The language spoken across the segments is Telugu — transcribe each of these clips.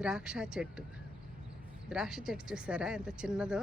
ద్రాక్ష చెట్టు. ద్రాక్ష చెట్టు చూసారా? ఎంత చిన్నదో.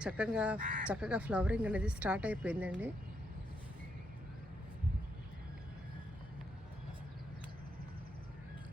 చక్కగా చక్కగా ఫ్లవరింగ్ అనేది స్టార్ట్ అయిపోయిందండి.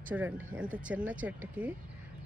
చూడండి ఎంత చిన్న చెట్టుకి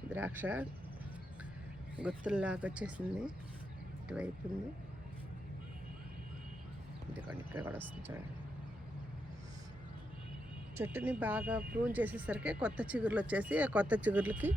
ద్రాక్ష గుత్తుల్లాగా వచ్చేసింది. ఇటువైపు ఉంది. ఇదిగోండి ఇక్కడ కూడా వస్తుంది చూడండి. చెట్టుని బాగా ప్రూన్ చేసేసరికి కొత్త చిగుర్లు వచ్చేసి ఆ కొత్త చిగుర్లకి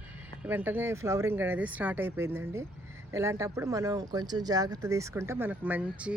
వెంటనే ఫ్లవరింగ్ అనేది స్టార్ట్ అయిపోయిందండి. ఇలాంటప్పుడు మనం కొంచెం జాగ్రత్త తీసుకుంటే మనకు మంచి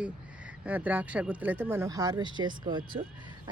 ద్రాక్ష గుత్తులు అయితే మనం హార్వెస్ట్ చేసుకోవచ్చు.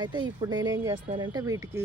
అయితే ఇప్పుడు నేనేం చేస్తున్నానంటే వీటికి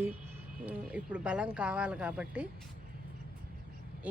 ఇప్పుడు బలం కావాలి కాబట్టి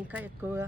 ఇంకా ఎక్కువగా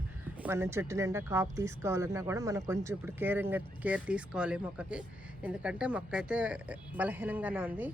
మనం చెట్టు నిండా కాపు తీసుకోవాలన్నా కూడా మనం కొంచెం ఇప్పుడు కేరింగ్ కేర్ తీసుకోవాలి మొక్కకి. ఎందుకంటే మొక్క అయితే బలహీనంగానే ఉంది.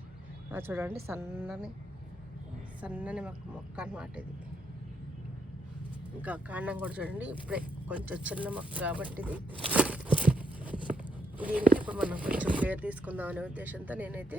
చూడండి సన్నని సన్నని మొక్క మొక్క అనమాట ఇది. ఇంకా కాండం కూడా చూడండి ఇప్పుడే కొంచెం చిన్న మొక్క కాబట్టి ఇది. దీనికి ఇప్పుడు మనం కొంచెం కేర్ తీసుకుందాం అనే ఉద్దేశంతో నేనైతే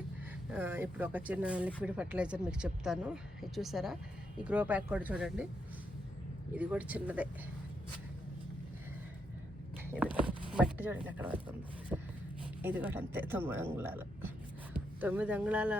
ఇప్పుడు ఒక చిన్న లిక్విడ్ ఫర్టిలైజర్ మీకు చెప్తాను. ఇది చూసారా? ఈ గ్రో ప్యాక్ కూడా చూడండి. ఇది కూడా చిన్నదే. ఇది మట్టి చూడండి ఎక్కడ వరకు ఇది కూడా అంతే తొమ్మిది అంగుళాలు. తొమ్మిది అంగుళాల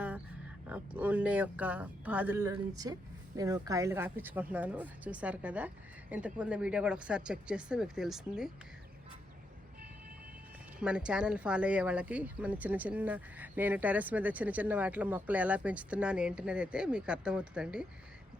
ఉండే యొక్క పాదుల్లో నుంచి నేను కాయలు కాపించుకుంటున్నాను. చూసారు కదా? ఇంతకుముందు వీడియో కూడా ఒకసారి చెక్ చేస్తే మీకు తెలుస్తుంది. మన ఛానల్ ఫాలో అయ్యే వాళ్ళకి మన చిన్న చిన్న నేను టెర్రస్ మీద చిన్న చిన్న వాటిలో మొక్కలు ఎలా పెంచుతున్నాను ఏంటనేది అయితే మీకు అర్థమవుతుందండి.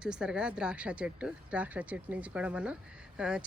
చూస్తారు కదా? ద్రాక్ష చెట్టు. ద్రాక్ష చెట్టు నుంచి కూడా మనం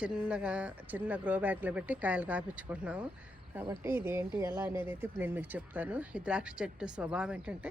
చిన్నగా చిన్న గ్రో బ్యాగ్లో పెట్టి కాయలు కాపించుకుంటున్నాము. కాబట్టి ఇది ఏంటి ఎలా అనేది అయితే ఇప్పుడు నేను మీకు చెప్తాను. ఈ ద్రాక్ష చెట్టు స్వభావం ఏంటంటే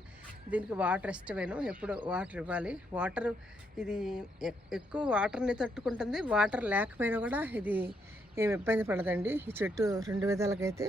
దీనికి వాటర్ ఇష్టమేను ఎప్పుడు వాటర్ ఇవ్వాలి. వాటర్ ఇది ఎక్కువ వాటర్ని తట్టుకుంటుంది. వాటర్ లేకపోయినా కూడా ఇది ఏమి ఇబ్బంది పడదండి. ఈ చెట్టు రెండు విధాలకైతే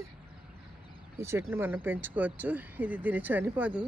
ఈ చెట్టును మనం పెంచుకోవచ్చు. ఇది దీన్ని చనిపోదు.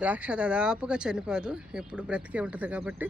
ద్రాక్ష దాదాపుగా చనిపోదు. ఎప్పుడు బ్రతికే ఉంటుంది కాబట్టి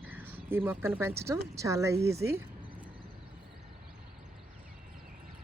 ఈ మొక్కను పెంచడం చాలా ఈజీ.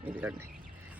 ఇదిగోండి.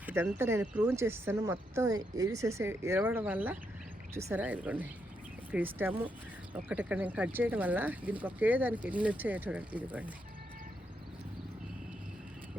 ఇదంతా నేను ప్రూవ్ చేస్తాను. మొత్తం ఎరిసేసే ఇరవడం వల్ల చూసారా? ఇదిగోండి. ఇక్కడ ఇస్తాము ఒక్కటిక్కడ నేను కట్ చేయడం వల్ల దీనికి ఒకే దానికి ఎన్ని వచ్చాయో చూడండి. ఇదిగోండి.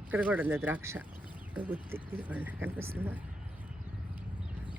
ఇక్కడ కూడా ఉంది ద్రాక్ష. గుత్తి. ఇదిగోండి. కనిపిస్తుందా?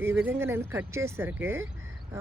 ఈ విధంగా నేను కట్ చేసరికి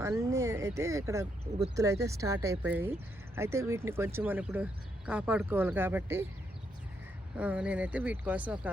అన్నీ అయితే ఇక్కడ గుత్తులు అయితే స్టార్ట్ అయిపోయాయి. అయితే వీటిని కొంచెం మనం ఇప్పుడు కాపాడుకోవాలి కాబట్టి నేనైతే వీటి కోసం ఒక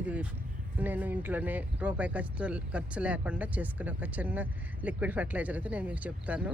ఇది నేను ఇంట్లోనే రూపాయి ఖర్చు ఖర్చు లేకుండా చేసుకునే ఒక చిన్న లిక్విడ్ ఫర్టిలైజర్ అయితే నేను మీకు చెప్తాను.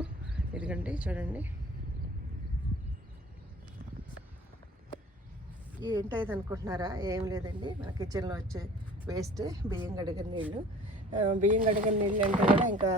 ఇదిగండి చూడండి. ఏంటైతే అనుకుంటున్నారా? ఏం లేదండి. మన కిచెన్లో వచ్చే వేస్ట్ బియ్యం గడగని నీళ్ళు. బియ్యం గడగని నీళ్ళు అంటే కూడా ఇంకా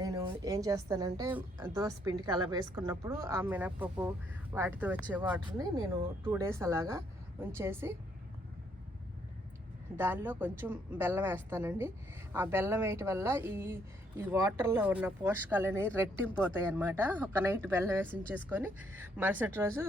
నేను ఏం చేస్తానంటే దోశ పిండికి అలా వేసుకున్నప్పుడు ఆ మినప్పప్పు వాటితో వచ్చే వాటర్ని నేను టూ డేస్ అలాగా ఉంచేసి దానిలో కొంచెం బెల్లం వేస్తానండి. ఆ బెల్లం వేయటం వల్ల ఈ ఈ వాటర్లో ఉన్న పోషకాలు అనేవి రెట్టింపు అనమాట ఒక నైట్ బెల్లం వేసి ఉంచేసుకొని మరుసటి రోజు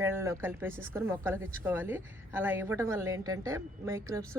నీళ్ళలో కలిపేసేసుకొని మొక్కలకు ఇచ్చుకోవాలి. అలా ఇవ్వడం వల్ల ఏంటంటే మైక్రోబ్స్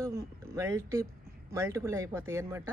మల్టీ మల్టిపుల్ అయిపోతాయి అన్నమాట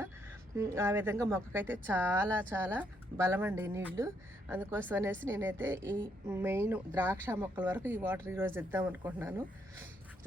ఆ విధంగా మొక్కకైతే చాలా చాలా బలమండి నీళ్ళు. అందుకోసం అనేసి నేనైతే ఈ మెయిన్ ద్రాక్ష మొక్కల వరకు ఈ వాటర్ ఈరోజు ఇద్దాం అనుకుంటున్నాను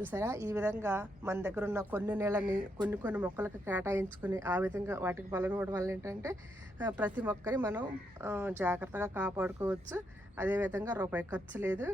చూసారా? ఈ విధంగా మన దగ్గర ఉన్న కొన్ని నెలని కొన్ని కొన్ని మొక్కలకు కేటాయించుకుని ఆ విధంగా వాటికి బలం ఇవ్వడం వల్ల ఏంటంటే ప్రతి మొక్కని మనం జాగ్రత్తగా కాపాడుకోవచ్చు. అదేవిధంగా రూపాయి ఖర్చు లేదు.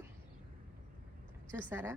చూసారా?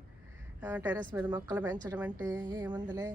టెరెస్ టెర్రస్ మీద మొక్కలు పెంచడం అంటే ఏముందిలే?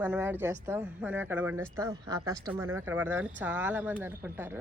మనం యాడ్ చేస్తాం మనం ఎక్కడ పండిస్తాం ఆ కష్టం మనం ఎక్కడ పడదామని చాలామంది అనుకుంటారు.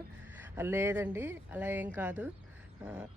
లేదండి అలా ఏం కాదు.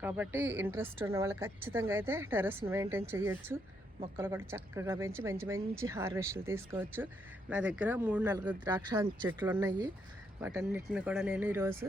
కాబట్టి ఇంట్రెస్ట్ ఉన్న వాళ్ళు ఖచ్చితంగా అయితే టెర్రస్ని మెయింటైన్ చేయొచ్చు. మొక్కలు కూడా చక్కగా పెంచి మంచి మంచి హార్వెస్ట్లు తీసుకోవచ్చు. నా దగ్గర మూడు నాలుగు ద్రాక్ష చెట్లు ఉన్నాయి. వాటన్నిటిని కూడా నేను ఈరోజు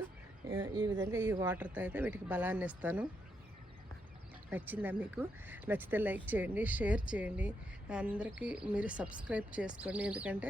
ఈ విధంగా ఈ వాటర్తో అయితే వీటికి బలాన్ని ఇస్తాను. నచ్చిందా మీకు? నచ్చితే లైక్ చేయండి షేర్ చేయండి. అందరికీ మీరు సబ్స్క్రైబ్ చేసుకోండి. ఎందుకంటే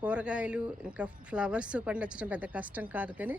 కూరగాయలు ఇంకా ఫ్లవర్స్ పండించడం పెద్ద కష్టం కాదు కానీ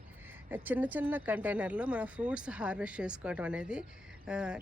చిన్న చిన్న కంటైనర్లో మన ఫ్రూట్స్ హార్వెస్ట్ చేసుకోవడం అనేది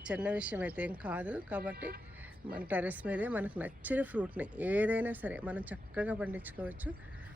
చిన్న విషయం అయితే ఏం కాదు. కాబట్టి మన టెర్రస్ మీదే మనకు నచ్చిన ఫ్రూట్ని ఏదైనా సరే మనం చక్కగా పండించుకోవచ్చు.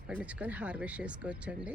పండించుకొని హార్వెస్ట్ చేసుకోవచ్చు అండి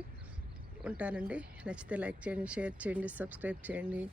ఉంటానండి. నచ్చితే లైక్ చేయండి షేర్ చేయండి సబ్స్క్రైబ్ చేయండి.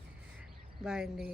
బాయ్ అండి.